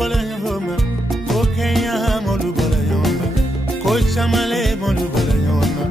bɔla ɲɔgɔn ma ko kɛɲa m'olu bɔla ɲɔgɔn ma ko camale m'olu bɔla ɲɔgɔn ma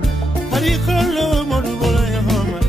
farikolo m'olu bɔla ɲɔgɔn ma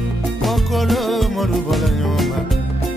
m'olu bɔla ɲɔgɔn ma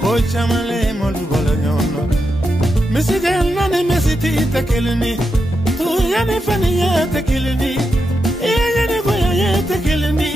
ko camale m'olu bɔla ɲɔgɔn ma misigɛnna ni misiti tɛ kelen ni tuya ni faniya tɛ kelen ni iya ni goya tɛ kelen ni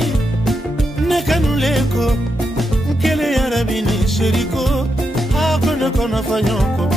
ne kanule ko nkele yarabi ni seriko a ko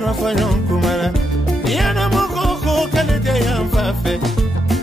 fɔ ɲɔgɔn kumara yanamo ko ko k'ale tɛ yanfa fɛ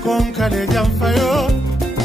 ko n kale janfa yo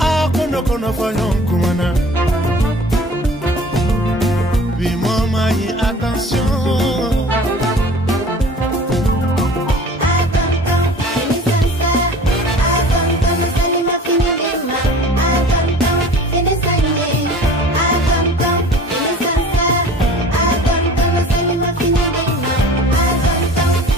a ko ne kɔnɔ fɔ ɲɔgɔn kumana bi mɔ attention